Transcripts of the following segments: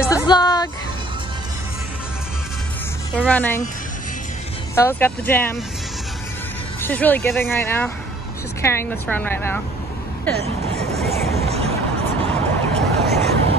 Here's the vlog. We're running. Bella's got the jam. She's really giving right now. She's carrying this run right now.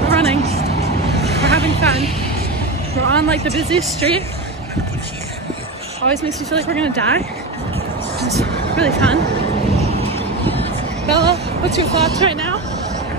We're running. We're having fun. We're on like the busiest street. Always makes me feel like we're gonna die. It's really fun. Bella, what's your thoughts right now?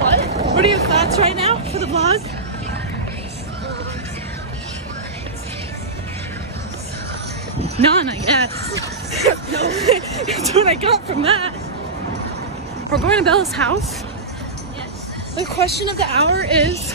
What? What are your thoughts right now for the vlog? None, I guess. no, that's what I got from that. We're going to Bella's house. Yes. The question of the hour is,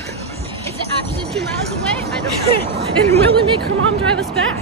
Is it actually two miles away? I don't know. and will we make her mom drive us back?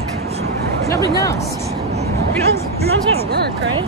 Nobody knows. You know, your mom's gotta work, right?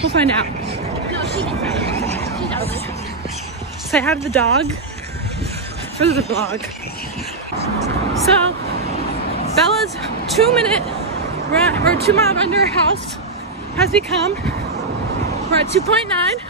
We'll find out. no, she can. She does. Say hi to the dog for the vlog. So, Bella's two minute run, or two mile run to her house has become, we're at 2.9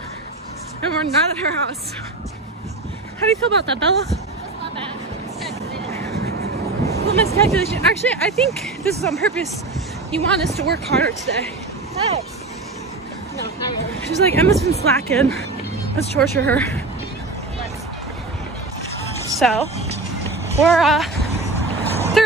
and we're not at her house. How do you feel about that, Bella? That's not. Well, miscalculation. Actually, I think this is on purpose. You want us to work harder today. Oh. No, not really. She's like, Emma's been slacking. Let's torture her. So, we're uh,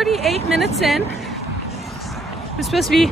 38 minutes in. It's supposed to be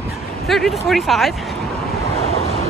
30 to 45.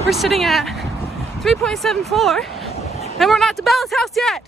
We're sitting at 3.74, and we're not to Bella's house yet.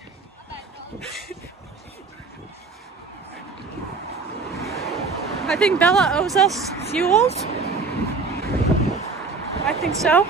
I think Bella owes us fuels. I think so.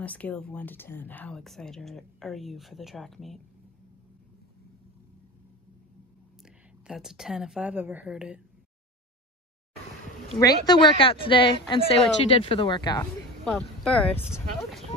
On a scale of 1 to 10, how excited are you for the track meet? That's a 10 if I've ever heard it. Rate the workout today and say what you did for the workout. Well, first,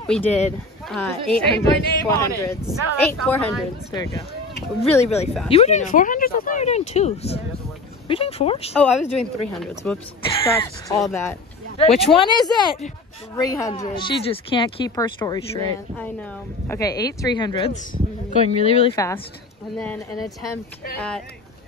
we did uh, 800, 400s. Eight 400s. There you go. Really, really fast. You were doing know? 400s? I thought you were doing twos. Were you doing fours? Oh, I was doing 300s. Whoops. Scratch all that. Which one is it? 300. She just can't keep her story straight. Man, I know. Okay, eight 300s, going really, really fast. And then an attempt at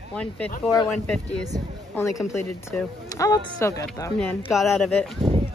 154, 150s. Only completed two. Oh, that's still good though. Man, got out of it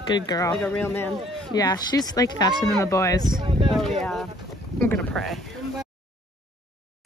Good girl. like a real man. Yeah, she's like faster than the boys. Oh, yeah. I'm gonna pray.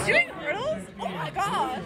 oh my god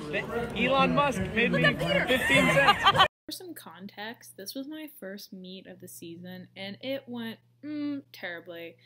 Elon Musk paid me 15 cents. For some context, this was my first meet of the season, and it went mm, terribly.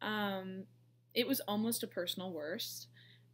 Um, it was almost a personal worst,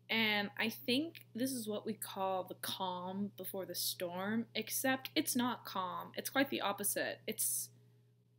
and I think this is what we call the calm before the storm. Except it's not calm; it's quite the opposite. It's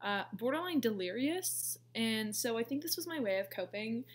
uh, borderline delirious, and so I think this was my way of coping.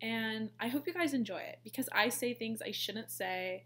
And I hope you guys enjoy it because I say things I shouldn't say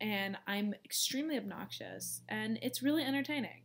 and I'm extremely obnoxious, and it's really entertaining.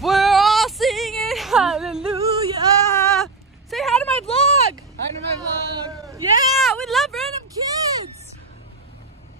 We're all singing hallelujah. Say hi to my vlog. Hi to my vlog. Yeah, we love random kids.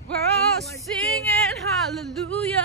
We're all singing hallelujah.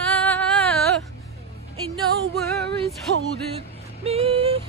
Ain't no worries holding me.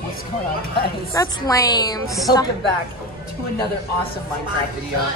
What's going on, guys? That's lame. Welcome back to another awesome Minecraft video.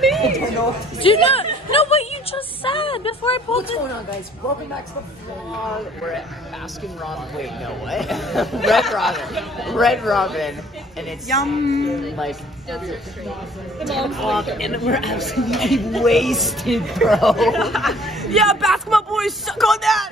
Me? Don't know what you not know what you just said before I pulled What's it? going on, guys? Welcome back to the vlog. We're at Baskin Robbins. Wait, no, what? Red Robin. Red Robin. And it's Yum. like 10 o'clock and we're absolutely wasted, bro. Yeah, basketball boys suck on that.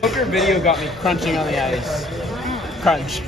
Poker video got me crunching on the ice. Crunch.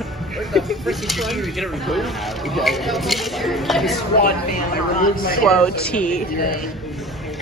Whoa, T.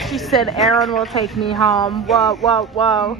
She said Aaron will take me home. Whoa, whoa, whoa.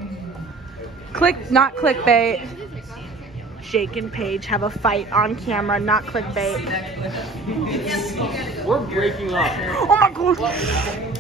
Click, not clickbait. Jake and Paige have a fight on camera, not clickbait. We're breaking up. Oh my god.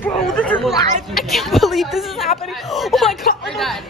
Bro, this is live. I can't believe this is happening. Oh my god.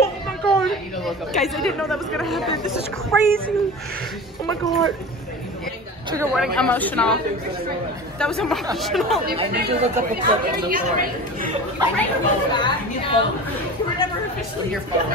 Oh my god. Guys, I didn't know that was gonna happen. This is crazy. Oh my god. Trigger warning, emotional. That was emotional. I need to look up a clip on the phone. Your phone.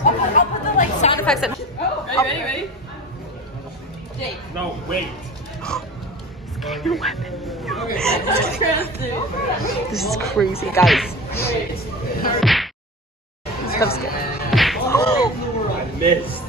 I'll put the like sound effects in. Oh, ready, ready, ready? Jake. No, wait. This is crazy, guys. That was good. I missed.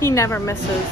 He never misses,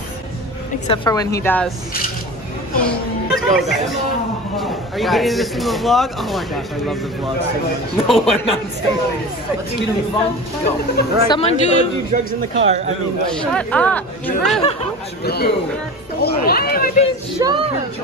except for when he does. Let's go, guys. Are you getting this in the vlog? Oh my gosh, I love the vlog so much. No, I'm not serious. Let's get a move on. Go. Someone do- do drugs in the car. I mean, like, Shut up, Drew. Why am I being shoved?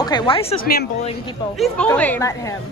Okay, why is this man bullying people? He's bullying. Don't let him.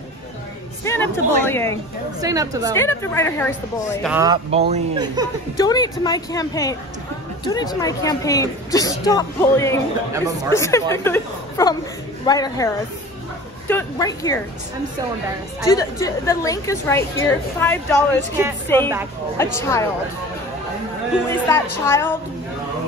Stand up to bullying. Stand up to them. Stand up to Ryder Harris the bully. stop bullying. Donate to my campaign. Donate to my campaign to stop bullying. Emma Specifically from Ryder Harris. Do it right here. I'm so embarrassed. Do the, do, the link is right here. Five dollars can save a child. Who is that child?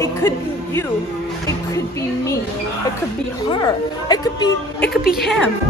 It could be you. It could be me. It could be her. It could be. It could be him.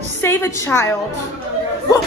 Save a child. What?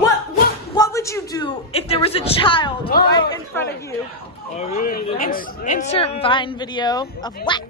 What? What? What would you do if there was a child right in front of you? Oh, Ins- insert Vine video of whack.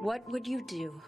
What would you do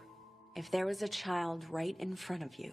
if there was a child right in front of you?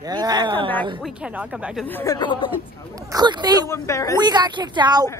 can't come back. We cannot come back to the third one. Clickbait. We got kicked out.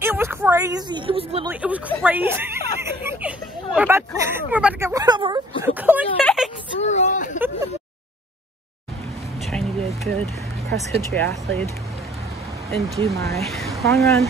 It was crazy. It was literally. It was crazy. we're about. We're about to get rubber. Going thanks. Trying to be a good cross country athlete and do my long run.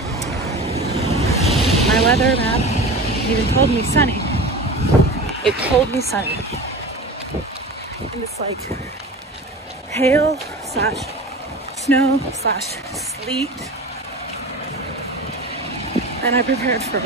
My weather map even told me sunny. It told me sunny. And it's like hail slash snow slash sleet. And I prepared for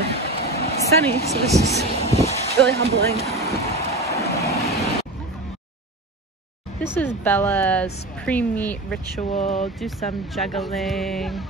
sunny, so this is really humbling. This is Bella's pre-meet ritual. Do some juggling,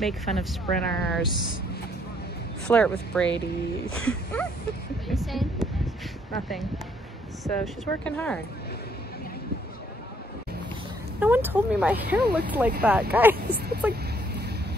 make fun of sprinters, flirt with Brady. Nothing. So she's working hard. No one told me my hair looked like that, guys. It's like,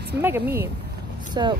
it's mega mean. So,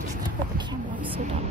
just cover the camera. I'm so dumb.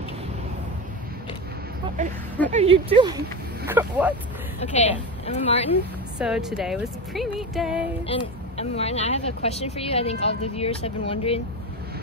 What are, what are you doing? what? Okay, Emma Martin. So today was pre-meet day. And Emma Martin, I have a question for you. I think all the viewers have been wondering.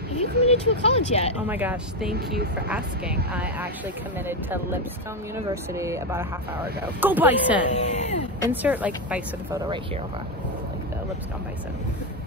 Have you committed to a college yet? Oh my gosh, thank you for asking. I actually committed to Lipscomb University about a half hour ago. Go Bison! Insert like bison photo right here, over like the Lipscomb Bison.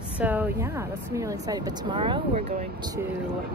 So yeah, that's me really excited. But tomorrow we're going to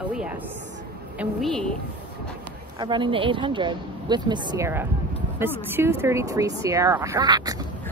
OES and we are running the 800 with Miss Sierra. Miss 233 Sierra.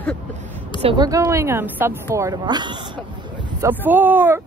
so we're going um, sub four tomorrow. sub four!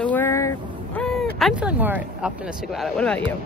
So we're, eh, I'm feeling more optimistic about it. What about you?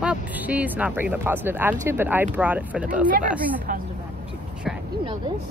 Well, she's not bringing a positive attitude, but I brought it for the I both of us. bring a positive attitude to track. You know this.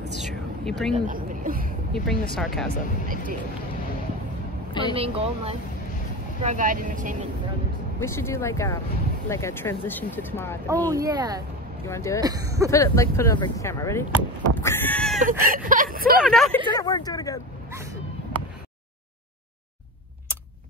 That's true. You bring, you bring the sarcasm. I do. My main goal in life. Provide entertainment for others. We should do like a, like a transition to tomorrow. Oh meet. yeah. You want to do it? put it, like, put it over camera. Ready? no, no, it didn't work. Do it again.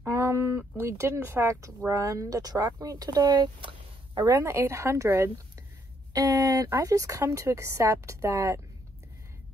Um, we did in fact run the track meet today. I ran the 800, and I've just come to accept that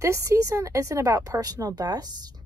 this season isn't about personal best.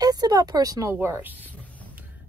It's about personal worst.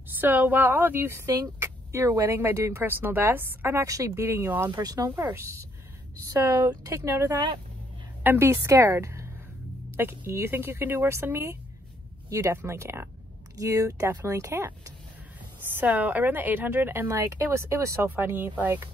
So while all of you think you're winning by doing personal best, I'm actually beating you in personal worst. So take note of that and be scared. Like, you think you can do worse than me? You definitely can't. You definitely can't. So I ran the 800 and like it was it was so funny. Like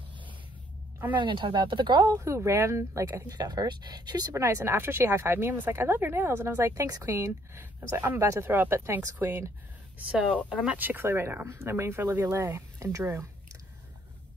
I'm not gonna talk about it, but the girl who ran, like I think she got first, she was super nice. And after she high fived me and was like, I love your nails. And I was like, thanks, queen. I was like, I'm about to throw up, but thanks, queen. So and I'm at Chick fil A right now. And I'm waiting for Olivia Lay and Drew.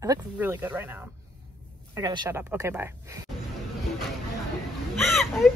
I look really good right now. I gotta shut up. Okay, bye. I,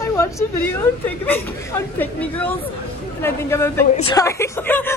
I watched a video on Pick Me, on Pick Me Girls, and I think I'm a Pick Me Sorry.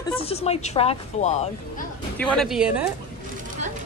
this is just my track vlog. Do you want to be in it?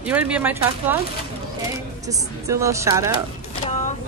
You want to be in my track vlog? Okay. Just do a little shout out.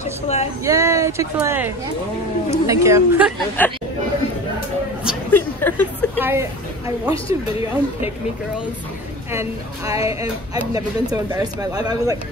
Chick-fil-A. Yay, Chick-fil-A. Thank you. I I watched a video on Pick Me Girls and I am I've never been so embarrassed in my life. I was like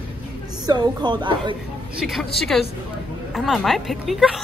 so called out. Like she comes she goes, Emma, am my Pick Me Girl?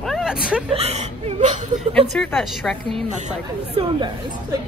what? Insert that Shrek meme that's like so embarrassed. Like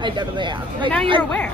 I definitely am. Like, Now you're I'm- aware.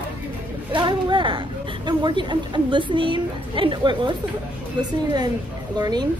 now I'm aware. I'm working. I'm, I'm listening and wait. What was the listening and learning?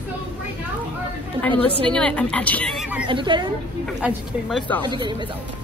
And I'm listening and educating. I'm educating. educated. I'm educating myself. Educating myself.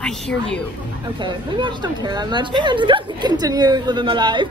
I hear you. Okay. Maybe I just don't care that much. Maybe I'm just gonna continue living my life.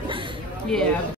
Yeah.